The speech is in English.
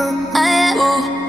I am.